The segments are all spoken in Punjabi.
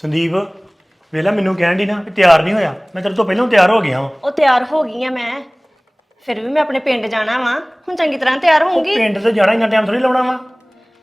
ਸੰਦੀਪ ਵੇਲਾ ਮੈਨੂੰ ਕਹਿਣ ਦੀ ਨਾ ਵੀ ਤਿਆਰ ਨਹੀਂ ਹੋਇਆ। ਮੈਂ ਤੇਰੇ ਤੋਂ ਪਹਿਲਾਂ ਤਿਆਰ ਹੋ ਗਿਆ ਵਾਂ। ਉਹ ਤਿਆਰ ਹੋ ਗਈ ਆ ਮੈਂ। ਫਿਰ ਵੀ ਮੈਂ ਆਪਣੇ ਪਿੰਡ ਜਾਣਾ ਵਾਂ। ਹੁਣ ਚੰਗੀ ਤਰ੍ਹਾਂ ਤਿਆਰ ਹੋਊਂਗੀ। ਪਿੰਡ ਤੇ ਜਾਣਾ ਇੰਨਾ ਟਾਈਮ ਥੋੜੀ ਲਾਉਣਾ ਵਾ।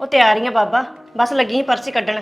ਉਹ ਤਿਆਰ ਹੀ ਆ ਬਾਬਾ। ਬਸ ਲੱਗੀ ਸੀ ਪਰਚੀ ਕੱਢਣ।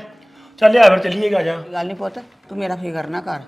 ਚੱਲ ਆ ਫਿਰ ਚੱਲੀਏਗਾ ਜਾ। ਗੱਲ ਨਹੀਂ ਪੁੱਤ ਤੂੰ ਮੇਰਾ ਫਿਕਰ ਨਾ ਕਰ।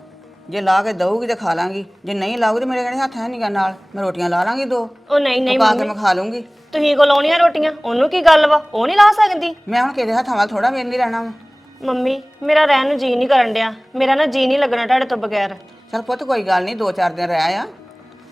ਜੇ ਲਾ ਕੇ ਦਊਗੀ ਤੇ ਖਾ ਲਾਂਗੀ। ਜੇ ਨਹੀਂ ਲਾਊਗੀ ਤੇ ਮੇਰੇ ਕਹਿੰਦੇ ਹੱਥ ਹੈ ਨਹੀਂ ਨਾਲ। ਮੈਂ ਰੋਟੀਆਂ ਲਾ ਲਾਂਗੀ ਦੋ। ਉਹ ਨਹੀਂ ਨਹੀਂ ਕੇ ਮੈਂ ਖਾ ਲੂੰਗੀ ਤੁਸੀਂ ਕੋ ਲਾਉਣੀਆਂ ਰੋਟੀਆਂ? ਉਹਨੂੰ ਕੀ ਗੱਲ ਵਾ? ਉਹ ਨਹੀਂ ਲਾ ਸਕਦੀ। ਮੈਂ ਹੁਣ ਕਿਹਦੇ ਹੱਥਾਂ ਵੱਲ ਥੋੜਾ ਵੇਰ ਨਹੀਂ ਰਹਿਣਾ ਵਾ। ਮੰਮੀ ਮੇਰਾ ਰਹਿਣ ਨੂੰ ਜੀ ਨਹੀਂ ਕਰਨ ਡਿਆ। ਮੇਰਾ ਨਾ ਜੀ ਨਹੀਂ ਲੱਗਣਾ ਤੁਹਾਡੇ ਤੋਂ ਬਗੈਰ। ਚਲ ਪੁੱਤ ਕੋਈ ਗੱਲ ਨਹੀਂ ਦੋ ਚਾਰ ਦਿਨ ਰਹਿ ਆ।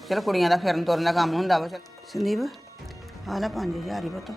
ਚਲ ਕੁੜੀਆਂ ਦਾ ਫਿਰਨ ਤੁਰਨ ਦਾ ਕੰਮ ਹੁੰਦਾ ਵਾ ਚਲ। ਸੰਦੀਪ ਆ ਲੈ 5000 ਹੀ ਪੁੱਤ।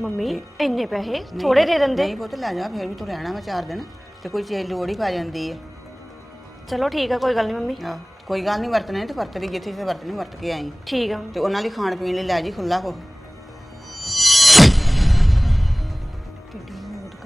ਮੰਮੀ ਇੰਨੇ ਪੈਸੇ ਥੋੜੇ ਦੇ ਦਿੰਦੇ। ਨਹੀਂ ਪੁੱਤ ਲੈ ਜਾ ਫਿਰ ਵੀ ਤੂੰ ਰਹਿਣਾ ਵਾ ਚਾਰ ਦਿਨ ਤੇ ਕੋਈ ਚੀਜ਼ ਲੋੜ ਹੀ ਪੈ ਜਾਂਦੀ ਹੈ ਚਲੋ ਠੀਕ ਆ ਕੋਈ ਗੱਲ ਨਹੀਂ ਮੰਮੀ। ਕੋਈ ਗੱਲ ਨਹੀਂ ਵਰਤਣੇ ਤੇ ਵਰਤ ਲਈ ਜਿੱਥੇ ਤੇ ਵਰਤਣੀ ਵਰਤ ਕੇ ਆਈ। ਠੀਕ ਆ। ਤੇ ਉਹਨਾਂ ਲਈ ਖਾਣ ਪੀਣ ਲਈ ਲੈ ਜੀ ਖੁੱਲਾ ਕੋ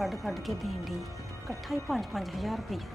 ਕੱਢ ਕੱਢ ਕੇ ਦੇਣ ਦੀ ਇਕੱਠਾ ਹੀ 5-5000 ਰੁਪਈਆ।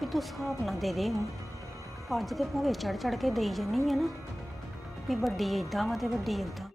ਵੀ ਤੂੰ ਹਿਸਾਬ ਨਾਲ ਦੇ ਦੇ ਹੁਣ। ਅੱਜ ਤੇ ਭੂਏ ਚੜ ਚੜ ਕੇ ਦੇਈ ਜੰਨੀ ਆ ਨਾ। ਵੀ ਵੱਡੀ ਇਦਾਂ ਵਾ ਤੇ ਵੱਡੀ ਇਦਾਂ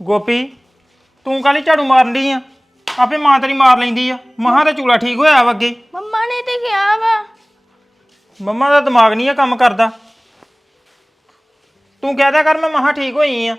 ਗੋਪੀ, ਤੂੰ ਕਾਲੀ ਝਾੜੂ ਮਾਰਨ ਦੀ ਆ? ਆਪੇ ਮਾਂ ਤੇਰੀ ਮਾਰ ਲੈਂਦੀ ਆ। ਮਹਾਂ ਦਾ ਚੂਲਾ ਠੀਕ ਹੋਇਆ ਵਾ ਅੱਗੇ? ਮੰਮਾ ਨੇ ਤੇ ਕਿਹਾ ਵਾ। ਮੰਮਾ ਦਾ ਦਿਮਾਗ ਨਹੀਂ ਆ ਕੰਮ ਕਰਦਾ। ਤੂੰ ਕਹਿਦਾ ਕਰ ਮੈਂ ਮਹਾਂ ਠੀਕ ਹੋਈ ਆ।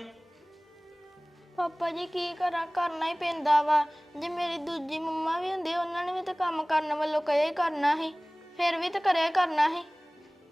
ਪਾਪਾ ਜੀ ਕੀ ਕਰਾਂ ਕਰਨਾ ਹੀ ਪੈਂਦਾ ਵਾ। ਜੇ ਮੇਰੀ ਦੂਜੀ ਮੰਮਾ ਵੀ ਹੁੰਦੀ ਉਹਨਾਂ ਨੇ ਵੀ ਤਾਂ ਕੰਮ ਕਰਨ ਵੱਲੋਂ ਕਹੇ ਕਰਨਾ ਸੀ। ਫਿਰ ਵੀ ਤਾਂ ਕਰਿਆ ਕਰਨਾ ਸੀ।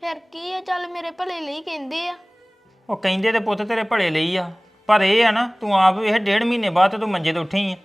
ਫਿਰ ਕੀ ਆ ਚੱਲ ਮੇਰੇ ਭਲੇ ਲਈ ਕਹਿੰਦੇ ਆ। ਉਹ ਕਹਿੰਦੇ ਤੇ ਪੁੱਤ ਤੇਰੇ ਭਲੇ ਲਈ ਆ। ਪਰ ਇਹ ਆ ਨਾ ਤੂੰ ਆਪ ਇਹ ਡੇਢ ਮਹੀਨੇ ਬਾਅਦ ਤੂੰ ਮੰਜੇ ਤੇ ਉੱਠੀ ਆ।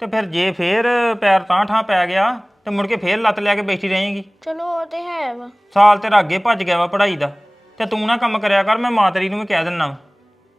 ਤੇ ਫਿਰ ਜੇ ਫੇਰ ਪੈਰ ਤਾਂ ਠਾਂ ਪੈ ਗਿਆ ਤੇ ਮੁੜ ਕੇ ਫੇਰ ਲੱਤ ਲੈ ਕੇ ਬੈਠੀ ਰਹੇਂਗੀ। ਚਲੋ ਉਹ ਤੇ ਹੈ ਵਾ। ਸਾਲ ਤੇਰਾ ਅੱਗੇ ਭੱਜ ਗਿਆ ਵਾ ਪੜ੍ਹਾਈ ਦਾ ਤੇ ਤੂੰ ਨਾ ਕੰਮ ਕਰਿਆ ਕਰ ਮੈਂ ਮਾਂ ਤੇਰੀ ਨੂੰ ਵੀ ਕਹਿ ਦਿੰਨਾ ਵਾ।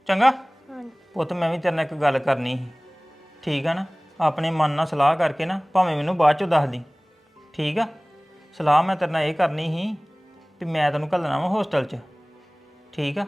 ਚੰਗਾ? ਹਾਂਜੀ। ਪੁੱਤ ਮੈਂ ਵੀ ਤੇਰੇ ਨਾਲ ਇੱਕ ਗੱਲ ਕਰਨੀ ਸੀ। ਠੀਕ ਆ ਨਾ? ਆਪਣੇ ਮਨ ਨਾਲ ਸਲਾਹ ਕਰਕੇ ਨਾ ਭਾਵੇਂ ਮੈਨੂੰ ਬਾਅਦ ਚੋਂ ਦੱਸ ਦੀ। ਠੀਕ ਆ? ਸਲਾਹ ਮੈਂ ਤੇਰੇ ਨਾਲ ਇਹ ਕਰਨੀ ਸੀ ਵੀ ਮੈਂ ਤੈਨੂੰ ਘੱਲਣਾ ਵਾ ਹੋਸਟਲ 'ਚ। ਠੀਕ ਆ?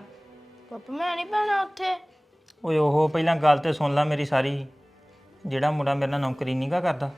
ਪਾਪਾ ਮੈਂ ਨਹੀਂ ਪੈਣਾ ਉੱਥੇ। ਓਏ ਉਹ ਪਹਿਲਾਂ ਗੱਲ ਤੇ ਸੁਣ ਲੈ ਮੇਰੀ ਸਾਰੀ। ਜਿਹੜਾ ਮੁੰਡਾ ਮੇਰੇ ਨਾਲ ਨੌਕਰੀ ਨਹੀਂਗਾ ਕਰਦਾ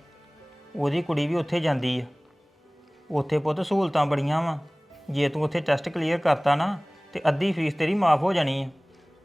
ਉਹਦੀ ਕੁੜੀ ਵੀ ਉੱਥੇ ਜਾਂਦੀ ਆ। ਉੱਥੇ ਪੁੱਤ ਸਹੂਲਤਾਂ ਬੜੀਆਂ ਵਾ। ਜੇ ਤੂੰ ਉੱਥੇ ਟੈਸਟ ਕਲੀਅਰ ਕਰਤਾ ਨਾ ਤੇ ਅੱਧੀ ਫੀਸ ਤੇਰੀ ਮਾਫ ਹੋ ਜਾਣੀ ਆ।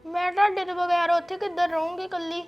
ਮੈਂ ਤੁਹਾਡੇ ਤੋਂ ਬਗੈਰ ਉੱਥੇ ਕਿੱਧਰ ਰਹੂੰਗੀ ਇਕੱਲੀ?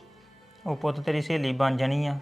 ਉਹ ਪੁੱਤ ਤੇਰੀ ਸਹੇਲੀ ਬਣ ਜਾਣੀ ਆ।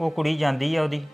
ਉਹ ਕੁੜੀ ਜਾਂਦੀ ਆ ਉਹਦੀ।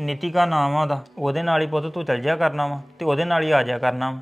ਨੀਤਿਕਾ ਨਾਮ ਆ ਉਹਦਾ। ਉਹਦੇ ਨਾਲ ਹੀ ਪੁੱਤ ਤੂੰ ਚੱਲ ਜਾ ਕਰਨਾ ਵਾ ਤੇ ਉਹਦੇ ਨਾਲ ਹੀ ਆ ਜਾ ਕਰਨਾ ਵਾ।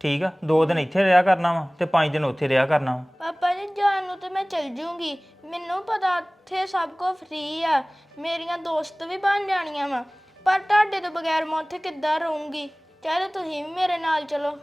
ਠੀਕ ਆ? ਦੋ ਦਿਨ ਇੱਥੇ ਰਿਹਾ ਕਰਨਾ ਵਾ ਤੇ ਪੰਜ ਦਿਨ ਉੱਥੇ ਰਿਹਾ ਕਰਨਾ ਵਾ। ਪਾਪਾ ਜਾਣ ਨੂੰ ਤੇ ਮੈਂ ਚਲ ਜੂੰਗੀ। ਮੈਨੂੰ ਪਤਾ ਉੱਥੇ ਸਭ ਕੁਝ ਫ੍ਰੀ ਆ। ਮੇਰੀਆਂ ਦੋਸਤ ਵੀ ਬਣ ਜਾਣੀਆਂ ਵਾ। ਪਰ ਤੁਹਾਡੇ ਤੋਂ ਬਗੈਰ ਮੈਂ ਉੱਥੇ ਕਿੱਦਾਂ ਰਹੂੰਗੀ? ਚਾਹੇ ਤੁਸੀਂ ਵੀ ਮੇਰੇ ਨਾਲ ਚਲੋ।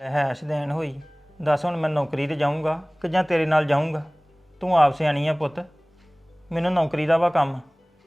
ਹੈਸ਼ ਦੇਣ ਹੋਈ। ਦੱਸ ਹੁਣ ਮੈਂ ਨੌਕਰੀ ਤੇ ਜਾਊਂਗਾ ਕਿ ਜਾਂ ਤੇਰੇ ਨਾਲ ਜਾਊਂਗਾ? ਤੂੰ ਆਪ ਸਿਆਣੀ ਆ ਪੁੱਤ। ਮੈਨੂੰ ਨੌਕਰੀ ਦਾ ਵਾ ਕੰਮ।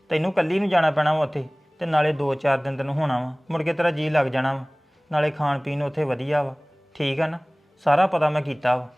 ਤੈਨੂੰ ਕੱਲੀ ਨੂੰ ਜਾਣਾ ਪੈਣਾ ਵਾ ਉੱਥੇ ਤੇ ਨਾਲੇ 2-4 ਦਿਨ ਤੈਨੂੰ ਹੋਣਾ ਵਾ। ਮੁੜ ਕੇ ਤੇਰਾ ਜੀ ਲੱਗ ਜਾਣਾ ਵਾ। ਨਾਲੇ ਖਾਣ ਪੀਣ ਉੱਥੇ ਵਧੀਆ ਵਾ। ਠੀਕ ਆ ਨਾ? ਸਾਰਾ ਪਤਾ ਮੈਂ ਕੀਤਾ ਵਾ।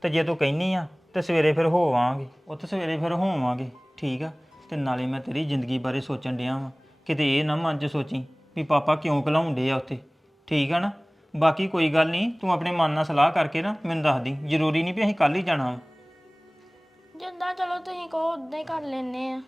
ਤੇ ਜੇ ਤੂੰ ਕਹਿਨੀ ਆ ਤੇ ਸਵੇਰੇ ਫਿਰ ਹੋਵਾਂਗੇ ਉੱਥੇ ਸਵੇਰੇ ਫਿਰ ਹੋਵਾਂਗੇ ਠੀਕ ਆ? ਤੇ ਨਾਲੇ ਮੈਂ ਤੇਰੀ ਜ਼ਿੰਦਗੀ ਬਾਰੇ ਸੋਚਣ ਡਿਆ ਵਾਂ। ਕਿਤੇ ਇਹ ਨਾ ਮਨ 'ਚ ਸੋਚੀ ਵੀ ਪਾਪਾ ਕਿਉਂ ਘਲਾਉਂਦੇ ਆ ਉੱਥੇ। ਠੀਕ ਆ ਨਾ? ਬਾਕੀ ਕੋਈ ਗੱਲ ਨਹੀਂ ਤੂੰ ਆਪਣੇ ਮਨ ਨਾਲ ਸਲਾਹ ਕਰਕੇ ਨਾ ਮੈਨੂੰ ਦੱਸ ਦੀ। ਜ਼ਰੂਰੀ ਨਹੀਂ ਵੀ ਅਸੀਂ ਕੱਲ ਹੀ ਜਾਣਾ ਵਾ। ਜਿੱਦਾਂ ਚਲੋ ਤੁਸੀਂ ਕਹੋ ਉਦਾਂ ਹੀ ਕਰ ਲੈਨੇ ਆ।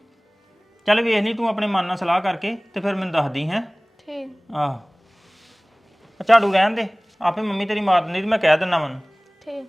ਚੱਲ ਵੇਖ ਲਈ ਤੂੰ ਆਪਣੇ ਮਨ ਨਾਲ ਸਲਾਹ ਕਰਕੇ ਤੇ ਫਿਰ ਮੈਨੂੰ ਦੱਸ ਦੀ ਹੈ? ਠੀਕ। ਆਹ। ਝਾੜੂ ਰਹਿਣ ਦੇ। ਆਪੇ ਮੰਮੀ ਤੇਰੀ ਮਾਰ ਦਿੰਦੀ ਤੇ ਮੈਂ ਕਹਿ ਦਿੰਦਾ ਮਨ ਠੀਕ।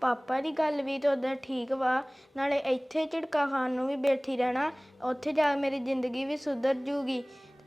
ਪਾਪਾ ਦੀ ਗੱਲ ਵੀ ਤਾਂ ਉੱਦਾਂ ਠੀਕ ਵਾ। ਨਾਲੇ ਇੱਥੇ ਝਿੜਕਾ ਖਾਣ ਨੂੰ ਵੀ ਬੈਠੀ ਰਹਿਣਾ, ਉੱਥੇ ਜਾ ਕੇ ਮੇਰੀ ਜ਼ਿੰਦਗੀ ਵੀ ਸੁਧਰ ਜੂਗੀ।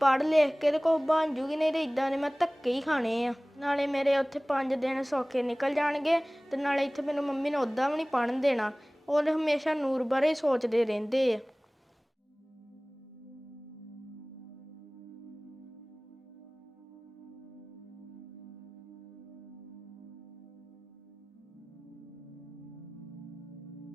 ਪੜ੍ਹ ਲਿਖ ਕੇ ਤੇ ਕੁਛ ਬਣ ਜੂਗੀ, ਨਹੀਂ ਤੇ ਇਦਾਂ ਦੇ ਮੈਂ ਧੱਕੇ ਹੀ ਖਾਣੇ ਆ। ਨਾਲੇ ਮੇਰੇ ਉੱਥੇ 5 ਦਿਨ ਸੌਖੇ ਨਿਕਲ ਜਾਣਗੇ ਤੇ ਨਾਲੇ ਇੱਥੇ ਮੈਨੂੰ ਮੰਮੀ ਨੇ ਉੱਦਾਂ ਵੀ ਨਹੀਂ ਪੜ੍ਹਨ ਦੇਣਾ। ਉਹ ਹਮੇਸ਼ਾ ਨੂਰ ਬਾਰੇ ਸੋਚਦੇ ਰਹਿੰਦੇ ਆ।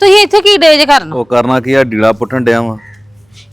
ਤੁਸੀਂ ਇੱਥੇ ਕੀ ਡੇਜ ਕਰਨ? ਉਹ ਕਰਨਾ ਕੀ ਆ ਢੀਲਾ ਪੁੱਟਣ ਡਿਆ ਵਾ।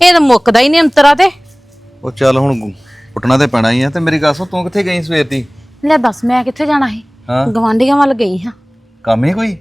ਇਹ ਤਾਂ ਮੁੱਕਦਾ ਹੀ ਨਹੀਂ ਅੰਤਰਾ ਤੇ। ਉਹ ਚੱਲ ਹੁਣ ਗੁ- ਪੁੱਟਣਾ ਤੇ ਪੈਣਾ ਹੀ ਆ ਤੇ ਮੇਰੀ ਗੱਲ ਸੁਣ ਤੂੰ ਕਿੱਥੇ ਗਈ ਸਵੇਰ ਦੀ? ਲੈ ਦੱਸ ਮੈਂ ਕਿੱਥੇ ਜਾਣਾ ਸੀ? ਹਾਂ। ਗਵਾਂਢੀਆਂ ਵੱਲ ਗਈ ਹਾਂ। ਕੰਮ ਹੀ ਕੋਈ?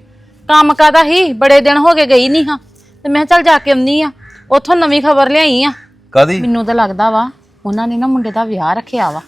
ਕੰਮ ਕਾਦਾ ਹੀ ਬੜੇ ਦਿਨ ਹੋ ਗਏ ਗਈ ਨਹੀਂ ਹਾਂ। ਤੇ ਮੈਂ ਕਿਹਾ ਚੱਲ ਜਾ ਕੇ ਆਉਣੀ ਆ ਉੱਥੋਂ ਨਵੀਂ ਖਬਰ ਲਿਆਈ ਆ ਕਾਦੀ ਮੈਨੂੰ ਤਾਂ ਲੱਗਦਾ ਵਾ ਉਹਨਾਂ ਨੇ ਨਾ ਮੁੰਡੇ ਦਾ ਵਿਆਹ ਰੱਖਿਆ ਵਾ।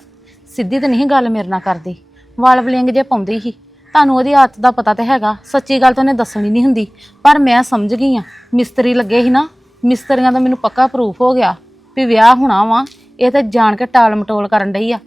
ਸਿੱਧੀ ਤਾਂ ਨਹੀਂ ਗੱਲ ਮੇਰੇ ਨਾਲ ਕਰਦੀ। ਵਾਲ ਬਲਿੰਗ ਜੇ ਪਾਉਂਦੀ ਸੀ। ਤੁਹਾਨੂੰ ਉਹਦੀ ਆਦਤ ਦਾ ਪਤਾ ਤੇ ਹੈਗਾ, ਸੱਚੀ ਗੱਲ ਤਾਂ ਉਹਨੇ ਦੱਸਣੀ ਨਹੀਂ ਹੁੰਦੀ। ਪਰ ਮੈਂ ਸਮਝ ਗਈ ਆ ਮਿਸਤਰੀ ਲੱਗੇ ਸੀ ਨਾ, ਮਿਸਤਰੀਆਂ ਦਾ ਮੈਨੂੰ ਪੱਕਾ ਪ੍ਰੂਫ ਹੋ ਗਿਆ ਵੀ ਵਿਆਹ ਹੋਣਾ ਵਾ, ਇਹ ਤਾਂ ਜਾਣ ਕੇ ਟਾਲ ਮਟੋਲ ਕਰਨ ਡਈ ਆ।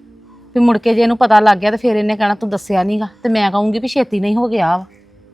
ਵੀ ਮੁੜ ਕੇ ਜੇ ਇਹਨੂੰ ਪਤਾ ਲੱਗ ਗਿਆ ਤੇ ਫਿਰ ਇਹਨੇ ਕਹਿਣਾ, ਤੂੰ ਦੱਸਿਆ ਨਹੀਂਗਾ ਤੇ ਮੈਂ ਕਹੂੰਗੀ ਵੀ ਛੇਤੀ ਨਹੀਂ ਹੋ ਗਿਆ ਵਾ।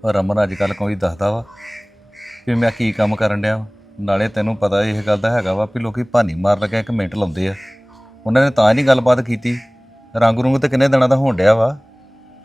ਪਰ ਰਮਨ ਅੱਜ ਕੱਲ ਕੋਈ ਦੱਸਦਾ ਵਾ ਵੀ ਮੈਂ ਕੀ ਕੰਮ ਕਰਨ ਡਿਆ ਵਾਂ। ਨਾਲੇ ਤੈਨੂੰ ਪਤਾ ਇਹ ਗੱਲ ਦਾ ਹੈਗਾ ਵਾ ਵੀ ਲੋਕੀ ਭਾਨੀ ਮਾਰ ਲੱਗਾ ਇੱਕ ਮਿੰਟ ਲਾਉਂਦੇ ਆ। ਉਹਨਾਂ ਨੇ ਤਾਂ ਹੀ ਨਹੀਂ ਗੱਲਬਾਤ ਕੀਤੀ। ਰੰਗ ਰੁੰਗ ਤੇ ਕਿੰਨੇ ਦਿਨਾਂ ਦਾ ਹੋਣ ਡਿਆ ਵਾ।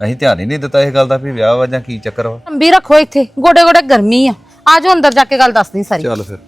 ਅਸੀਂ ਧਿਆਨ ਹੀ ਨਹੀਂ ਦਿੱਤਾ ਇਹ ਗੱਲ ਦਾ ਵੀ ਵਿਆਹ ਵਾ ਜਾਂ ਕੀ ਚੱਕਰ ਵਾ। ਅੰਬੀ ਰੱਖੋ ਇੱਥੇ ਗੋਡੇ ਗੋਡੇ ਗਰਮੀ ਆ। ਆਜੋ ਅੰਦਰ ਜਾ ਕੇ ਗੱਲ ਦੱਸਦੀ ਸਾਰੀ। ਚੱਲ ਫਿਰ।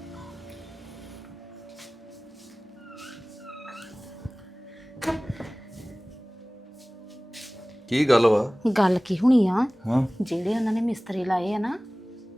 ਕੀ ਗੱਲ ਵਾ? ਗੱਲ ਕੀ ਹੋਣੀ ਆ? ਹਾਂ। ਜਿਹੜੇ ਉਹਨਾਂ ਨੇ ਮਿਸਤਰੀ ਲਾਏ ਆ ਨਾ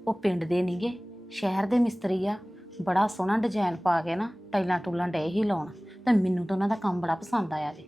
ਉਹ ਪਿੰਡ ਦੇ ਨਹੀਂਗੇ ਸ਼ਹਿਰ ਦੇ ਮਿਸਤਰੀ ਆ। ਬੜਾ ਸੋਹਣਾ ਡਿਜ਼ਾਈਨ ਪਾ ਕੇ ਨਾ ਟਾਈਲਾਂ ਟੂਲਾਂ ਡੇ ਹੀ ਲਾਉਣ। ਤੇ ਮੈਨੂੰ ਤਾਂ ਉਹਨਾਂ ਦਾ ਕੰਮ ਬੜਾ ਪਸੰਦ ਆਇਆ ਜੀ।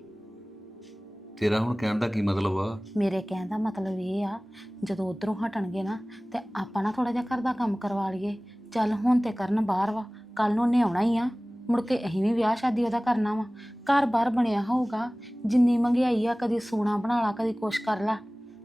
ਤੇਰਾ ਹੁਣ ਕਹਿਣ ਦਾ ਕੀ ਮਤਲਬ ਆ? ਮੇਰੇ ਕਹਿਣ ਦਾ ਮਤਲਬ ਇਹ ਆ ਜਦੋਂ ਉਧਰੋਂ ਹਟਣਗੇ ਨਾ ਤੇ ਆਪਾਂ ਨਾ ਥੋੜਾ ਜਿਹਾ ਘਰ ਦਾ ਕੰਮ ਕਰਵਾ ਲਈਏ। ਚੱਲ ਹੁਣ ਤੇ ਕਰਨ ਬਾਹਰ ਵਾ ਕੱਲ ਨੂੰ ਉਹਨੇ ਆਉਣਾ ਹੀ ਆ। ਮੁੜ ਕੇ ਅਸੀਂ ਵੀ ਵਿਆਹ ਸ਼ਾਦੀ ਉਹਦਾ ਕਰਨਾ ਵਾ। ਘਰ ਬਾਹਰ ਬਣਿਆ ਹੋਊਗਾ ਜਿੰਨੀ ਮਹਿੰਗਾਈ ਆ ਕਦੀ ਸੋਨਾ ਬਣਾ ਲਾ ਕਦੀ ਕੁਛ ਕਰ ਲਾ।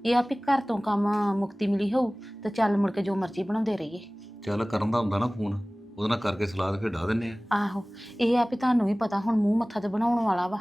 ਇਹ ਆ ਵੀ ਘਰ ਤੋਂ ਕੰਮ ਮੁਕਤੀ ਮਿਲੀ ਹੋਊ ਤੇ ਚੱਲ ਮੁੜ ਕੇ ਜੋ ਮਰਜ਼ੀ ਬਣਾਉਂਦੇ ਰਹੀਏ। ਚੱਲ ਕਰਨ ਦਾ ਹੁੰਦਾ ਨਾ ਫੋਨ ਉਹਦੇ ਨਾਲ ਕਰਕੇ ਸਲਾਹ ਫਿਰ ਡਾ ਦਿੰਨੇ ਆ। ਆਹੋ ਇਹ ਆ ਵੀ ਤੁਹਾਨੂੰ ਵੀ ਪਤਾ ਹੁਣ ਮੂੰਹ ਮੱਥਾ ਤੇ ਬਣਾਉਣ ਵਾਲਾ ਵਾ।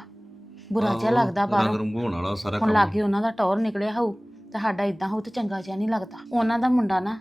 ਬੁਰਾ ਜਿਹਾ ਲੱਗਦਾ ਬਾਹਰੋਂ। ਰੰਗ ਹੋਣ ਵਾਲਾ ਸਾਰਾ ਹੁਣ ਕੰਮ। ਲਾਗੇ ਉਹਨਾਂ ਦਾ ਟੌਰ ਨਿਕਲਿਆ ਹੋਊ ਤੇ ਸਾਡਾ ਇਦਾਂ ਹੋਊ ਤੇ ਚੰਗਾ ਜਿਹਾ ਨਹੀਂ ਲੱਗਦਾ। ਉਹਨਾਂ ਦਾ ਮੁੰਡਾ ਨਾ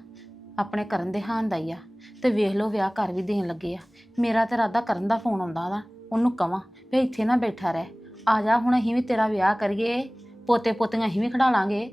ਆਪਣੇ ਕਰਨ ਦੇ ਹਾਨ ਦਾ ਹੀ ਆ ਤੇ ਵੇਖ ਲਓ ਵਿਆਹ ਕਰ ਵੀ ਦੇਣ ਲੱਗੇ ਆ। ਮੇਰਾ ਤੇ ਰਾਦਾ ਕਰਨ ਦਾ ਫੋਨ ਆਉਂਦਾ ਵਾ ਉਹਨੂੰ ਕਵਾਂ ਵੀ ਇੱਥੇ ਨਾ ਬੈਠਾ ਰਹਿ। ਆ ਜਾ ਹੁਣ ਅਸੀਂ ਵੀ ਤੇਰਾ ਵਿਆਹ ਕਰੀਏ ਪੋਤੇ ਪੋਤੀਆਂ ਅਸੀਂ ਵੀ ਖੜਾ ਲਾਂਗੇ।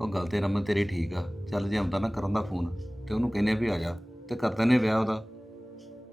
ਉਹ ਗੱਲ ਤੇ ਰਮਨ ਤੇਰੀ ਠੀਕ ਆ ਚੱਲ ਜੇ ਆਉਂਦਾ ਨਾ ਕਰਨ ਦਾ ਫੋਨ ਤੇ ਉਹਨੂੰ ਕਹਿੰਨੇ ਵੀ ਆ ਜਾ ਤੇ ਕਰ ਦਿੰਨੇ ਵਿਆਹ ਉਹਦਾ।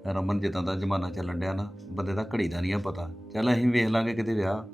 ਰਮਨ ਜਿੱਦਾਂ ਦਾ ਜ਼ਮਾਨਾ ਚੱਲਣ ਡਿਆ ਨਾ ਬੰਦੇ ਦਾ ਘੜੀ ਦਾ ਨਹੀਂ ਆ ਪਤਾ। ਚੱਲ ਅਸੀਂ ਵੇਖ ਲਾਂਗੇ ਕਿਤੇ ਵਿਆਹ।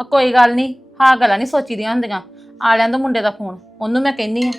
ਆ ਕੋਈ ਗੱਲ ਨਹੀਂ ਹਾਂ ਗੱਲਾਂ ਨਹੀਂ ਸੋਚੀਦੀਆਂ ਹੁੰਦੀਆਂ। ਆ ਲੈਣ ਦੋ ਮੁੰਡੇ ਦਾ ਫੋਨ ਉਹਨੂੰ ਮੈਂ ਕਹਿੰਨੀ ਆ।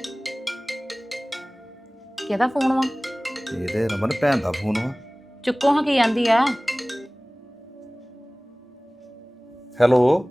ਕਿਹਦਾ ਫੋਨ ਵਾ? ਇਹ ਤੇ ਰਮਨ ਭੈਣ ਦਾ ਫੋਨ ਵਾ। ਚੁੱਕੋ ਹਾਂ ਕੀ ਆਂਦੀ ਆ। ਹੈਲੋ।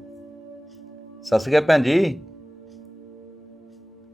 ਸਤਿ ਸ਼੍ਰੀ ਅਕਾਲ ਭੈਣ ਜੀ।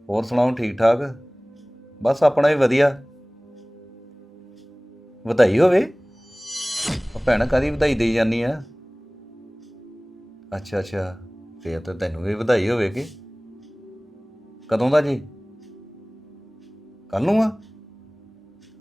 ਹੋਰ ਸੁਣਾਓ ਠੀਕ ਠਾਕ ਬਸ ਆਪਣਾ ਵੀ ਵਧੀਆ। ਵਧਾਈ ਹੋਵੇ। ਉਹ ਭੈਣ ਕਾਦੀ ਵਧਾਈ ਦੇਈ ਜਾਨੀ ਆ? ਅੱਛਾ ਅੱਛਾ। ਫੇਰ ਤਾਂ ਤੈਨੂੰ ਵੀ ਵਧਾਈ ਹੋਵੇਗੀ। ਕਦੋਂ ਦਾ ਜੀ? ਕੱਲ ਨੂੰ ਆ?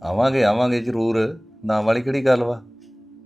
ਆਵਾਂਗੇ ਆਵਾਂਗੇ ਜ਼ਰੂਰ। ਨਾ ਵਾਲੀ ਕਿਹੜੀ ਗੱਲ ਵਾ?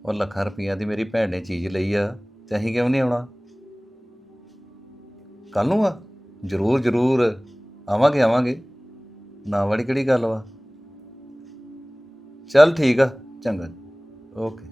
ਉਹ ਲੱਖਾਂ ਰੁਪਈਆ ਦੀ ਮੇਰੀ ਭੈਣ ਨੇ ਚੀਜ਼ ਲਈ ਆ, ਤੇ ਅਸੀਂ ਕਿਉਂ ਨਹੀਂ ਆਉਣਾ? ਕੱਲ ਨੂੰ ਆ? ਜ਼ਰੂਰ ਜ਼ਰੂਰ। ਆਵਾਂਗੇ ਆਵਾਂਗੇ। ਨਾ ਵਾਲੀ ਕਿਹੜੀ ਗੱਲ ਵਾ? ਚੱਲ ਠੀਕ ਆ ਚੰਗਾ ਓਕੇ।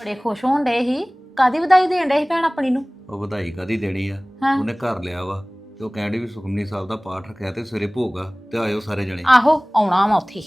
ਬੜੇ ਖੁਸ਼ ਹੋਣ ਡੇ ਸੀ। ਕਾਦੀ ਵਧਾਈ ਦੇਣ ਡੇ ਸੀ ਭੈਣ ਆਪਣੀ ਨੂੰ? ਉਹ ਵਧਾਈ ਕਾਦੀ ਦੇਣੀ ਆ? ਹਾਂ। ਉਹਨੇ ਘਰ ਲਿਆ ਵਾ ਤੇ ਉਹ ਕਹਿੰਦੀ ਵੀ ਸੁਖਮਨੀ ਸਾਹਿਬ ਦਾ ਪਾਠ ਰੱਖਿਆ ਤੇ ਸਵੇਰੇ ਭੋਗ ਆ ਤੇ ਆਇਓ ਸਾਰੇ ਜਣੇ। ਆਹੋ ਆਉਣਾ ਵਾ ਉੱਥੇ।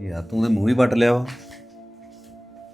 ਯਾਰ ਤੂੰ ਤੇ ਮੂੰਹ ਹੀ ਵੱਟ ਲਿਆ ਵਾ।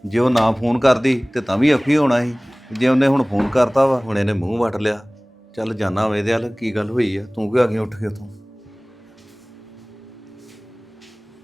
ਜੇ ਉਹ ਨਾ ਫੋਨ ਕਰਦੀ ਤੇ ਤਾਂ ਵੀ ਅੱਖੀ ਹੋਣਾ ਸੀ। ਜੇ ਉਹਨੇ ਹੁਣ ਫੋਨ ਕਰਤਾ ਵਾ ਹੁਣ ਇਹਨੇ ਮੂੰਹ ਵੱਟ ਲਿਆ। ਚੱਲ ਜਾਣਾ ਹੋਵੇ ਇਹਦੇ ਹਲ ਕੀ ਗੱਲ ਹੋਈ ਆ? ਤੂੰ ਕਿਉਂ ਆ ਗਈ ਉੱਠ ਕੇ ਉੱਥੋਂ?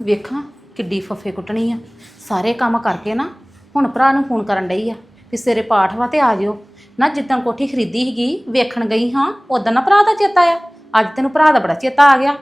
ਵੇਖਾਂ। ਕਿੱਡੀ ਫੱਫੇ ਕੁੱਟਣੀ ਆ। ਸਾਰੇ ਕੰਮ ਕਰਕੇ ਨਾ ਹੁਣ ਭਰਾ ਨੂੰ ਫੋਨ ਕਰਨ ਡਈ ਆ ਕਿ ਸਵੇਰੇ ਪਾਠ ਵਾ ਤੇ ਆ ਜਿਓ। ਨਾ ਜਿੱਦਣ ਕੋਠੀ ਖਰੀਦੀ ਸੀਗੀ ਵੇਖਣ ਗਈ ਹਾਂ ਉਦੋਂ ਨਾ ਭਰਾ ਦਾ ਚੇਤਾ ਆ। ਅੱਜ ਤੈਨੂੰ ਭਰਾ ਦਾ ਬੜਾ ਚੇਤਾ ਆ ਗਿਆ।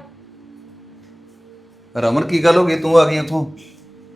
ਰਮਨ ਕੀ ਗੱਲ ਹੋ ਗਈ? ਤੂੰ ਆ ਗਈ ਉੱਥੋਂ?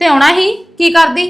ਤੇ ਆਉਣਾ ਹੀ ਕੀ ਕਰਦੀ?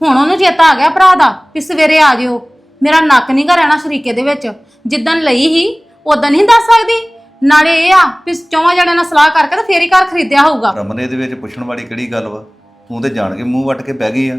ਹੁਣ ਉਹਨੂੰ ਚੇਤਾ ਆ ਗਿਆ ਭਰਾ ਦਾ ਕਿ ਸਵੇਰੇ ਆ ਜਿਓ। ਮੇਰਾ ਨੱਕ ਨਹੀਂ ਘਰ ਰਹਿਣਾ ਸ਼ਰੀਕੇ ਦੇ ਵਿੱਚ। ਜਿੱਦਣ ਲਈ ਹੀ ਉਦੋਂ ਨਹੀਂ ਦੱਸ ਸਕਦੀ। ਨਾਲੇ ਇਹ ਆ ਵੀ ਚੌਵਾਂ ਜਣਿਆਂ ਨਾਲ ਸਲਾਹ ਕਰਕੇ ਤੇ ਫੇਰ ਹੀ ਘਰ ਖਰੀਦਿਆ ਹੋਊਗਾ। ਰਮਨ ਇਹਦੇ ਵਿੱਚ ਪੁੱਛਣ ਵਾਲੀ ਕਿਹੜੀ ਗੱਲ ਵਾ? ਤੂੰ ਤੇ ਜਾਣ ਕੇ ਮੂੰਹ ਵੱਟ ਕੇ ਬਹਿ ਗਈ ਆ।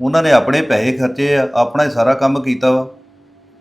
ਉਹਨਾਂ ਨੇ ਆਪਣੇ ਪੈਸੇ ਖਰਚੇ ਆ ਆਪਣਾ ਹੀ ਸਾਰਾ ਕੰਮ ਕੀਤਾ ਵਾ।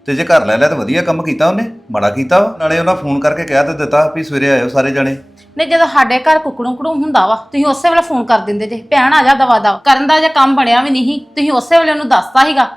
ਤੇ ਜੇ ਘਰ ਲੈ ਲਿਆ ਤਾਂ ਵਧੀਆ ਕੰਮ ਕੀਤਾ ਉਹਨੇ ਮਾੜਾ ਕੀਤਾ ਵਾ। ਨਾਲੇ ਉਹਨਾਂ ਫੋਨ ਕਰਕੇ ਕਹਿ ਤੇ ਦਿੱਤਾ ਵੀ ਸਵੇਰੇ ਆਇਓ ਸਾਰੇ ਜਣੇ। ਨਹੀਂ ਜਦੋਂ ਸਾਡੇ ਘਰ ਕੁਕੜੂ ਕੁਕੜੂ ਹੁੰਦਾ ਵਾ ਤੁਸੀਂ ਉਸੇ ਵੇਲੇ ਫੋਨ ਕਰ ਦਿੰਦੇ ਜੇ। ਭੈਣ ਆ ਜਾ ਦਵਾ ਦਵਾ। ਕਰਨ ਦਾ ਜੇ ਕੰਮ ਬਣਿਆ ਵੀ ਨਹੀਂ ਤੁਸੀਂ ਉਸੇ ਵੇਲੇ ਉਹਨੂੰ ਦੱਸਤਾ ਸੀਗਾ।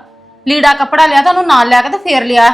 ਲੀੜਾ ਕੱਪੜਾ ਲਿਆ ਤਾਂ ਉਹਨੂੰ ਨਾਲ ਲਿਆ ਕੇ ਤੇ ਫੇਰ ਲਿਆ।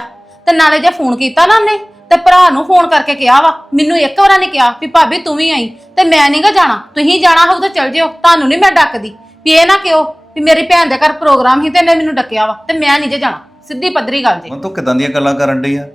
ਤੇ ਨਾਲੇ ਜੇ ਫੋਨ ਕੀਤਾ ਨਾ ਉਹਨੇ ਤੇ ਭਰਾ ਨੂੰ ਫੋਨ ਕਰਕੇ ਕਿਹਾ ਵਾ ਮੈਨੂੰ ਇੱਕ ਵਾਰ ਨਹੀਂ ਕਿਹਾ ਵੀ ਭਾਬੀ ਤੂੰ ਵੀ ਆਈ ਤੇ ਮੈਂ ਨਹੀਂਗਾ ਜਾਣਾ। ਤੁਸੀਂ ਜਾਣਾ ਹੋਊ ਤਾਂ ਚਲ ਜਿਓ ਤੁਹਾਨੂੰ ਨਹੀਂ ਮੈਂ ਡੱਕਦੀ। ਵੀ ਇਹ ਨਾ ਕਿਉ ਵੀ ਮੇਰੀ ਭੈਣ ਦੇ ਘਰ ਪ੍ਰੋਗਰਾਮ ਸੀ ਤੇ ਇਹਨੇ ਮੈਨੂੰ ਡੱਕਿਆ ਵਾ ਤੇ ਮੈਂ ਨਹੀਂ ਜੇ ਜਾਣਾ। ਸਿੱਧੀ ਪੱਧਰੀ ਗੱਲ ਜੀ। ਮਨ ਤੂੰ ਕਿਦਾਂ ਦੀਆਂ ਗੱਲਾਂ ਕਰਨ ਡਈ ਆ?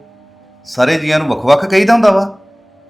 ਸਾਰੇ ਜੀਆਂ ਨੂੰ ਵੱਖ-ਵੱਖ ਕਹੀਦਾ ਹੁੰਦਾ ਵਾ।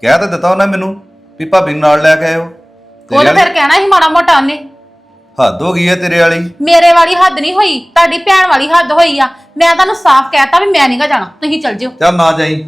ਕਹਿ ਤਾਂ ਦਿੱਤਾ ਉਹਨਾਂ ਮੈਨੂੰ ਵੀ ਭਾਬੀ ਨੂੰ ਨਾਲ ਲੈ ਕੇ ਆਇਓ। ਤੇਰੇ ਫਿਰ ਕਹਿਣਾ ਸੀ ਮਾੜਾ ਮੋਟਾ ਉਹਨੇ। ਹੱਦ ਹੋ ਗਈ ਹੈ ਤੇਰੇ ਵਾਲੀ? ਮੇਰੇ ਵਾਲੀ ਹੱਦ ਨਹੀਂ ਹੋਈ ਤੁਹਾਡੀ ਭੈਣ ਵਾਲੀ ਹੱਦ ਹੋਈ ਆ। ਮੈਂ ਤੁਹਾਨੂੰ ਸਾਫ਼ ਕਹਿਤਾ ਵੀ ਮੈਂ ਨਹੀਂਗਾ ਜਾਣਾ ਤੁਸੀਂ ਚੱਲ ਜਿਓ। ਚੱਲ ਨਾ ਜਾਈ।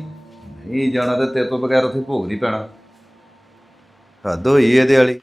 ਨਹੀਂ ਜਾਣਾ ਤੇ ਤੇਰੇ ਤੋਂ ਬਗੈਰ ਉੱਥੇ ਭੋਗ ਨਹੀਂ ਪੈਣਾ। ਹੱਦ ਹੋਈ ਇਹਦੇ ਵਾਲੀ।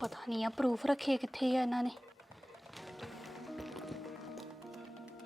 ਪਤਾ ਨਹੀਂ ਆ ਪ੍ਰੂਫ ਰੱਖੇ ਕਿੱਥੇ ਆ ਇਹਨਾਂ ਨੇ।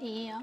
ਇਹ ਆ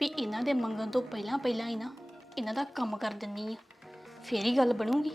ਵੀ ਇਹਨਾਂ ਦੇ ਮੰਗਣ ਤੋਂ ਪਹਿਲਾਂ ਪਹਿਲਾਂ ਹੀ ਨਾ ਇਹਨਾਂ ਦਾ ਕੰਮ ਕਰ ਦਿੰਨੀ ਆ। ਫੇਰ ਹੀ ਗੱਲ ਬਣੂਗੀ।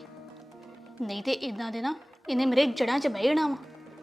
ਨਹੀਂ ਤੇ ਇਦਾਂ ਦੇ ਨਾ ਇਹਨੇ ਮੇਰੇ ਜੜਾਂ 'ਚ ਬਹਿ ਜਾਣਾ ਵਾ।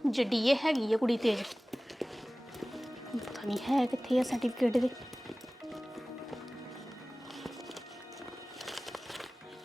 ਜੱਡੀ ਇਹ ਹੈਗੀ ਆ ਕੁੜੀ ਤੇਜ। ਪਤਾ ਨਹੀਂ ਹੈ ਕਿੱਥੇ ਆ ਸਰਟੀਫਿਕੇਟ ਦੇ।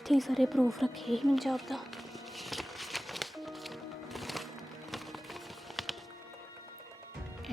ਤੇ ਸਾਰੇ ਪ੍ਰੂਫ ਰੱਖੇ ਸੀ ਪੰਜਾਬ ਦਾ।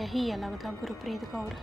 ਇਹੀ ਆ ਲੱਗਦਾ ਗੁਰਪ੍ਰੀਤ ਕੌਰ।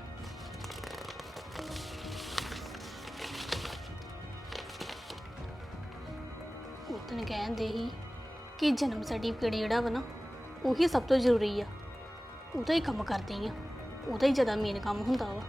ਉਤਨ ਕਹਿੰਦੇ ਹੀ ਕਿ ਜਨਮ ਸਰਟੀਫਿਕੇਟ ਜਿਹੜਾ ਵਾ ਨਾ, ਉਹੀ ਸਭ ਤੋਂ ਜ਼ਰੂਰੀ ਆ। ਉਹਦਾ ਹੀ ਕੰਮ ਕਰਦੀ ਆ ਉਹਦਾ ਹੀ ਜ਼ਿਆਦਾ ਮੇਨ ਕੰਮ ਹੁੰਦਾ ਵਾ।